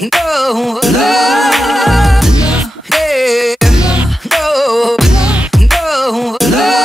no, love, yeah, no, no, yeah,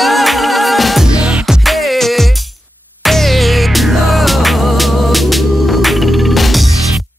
yeah, no,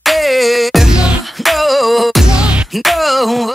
yeah, no, no,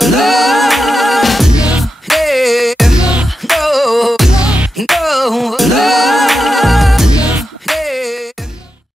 yeah, no, no.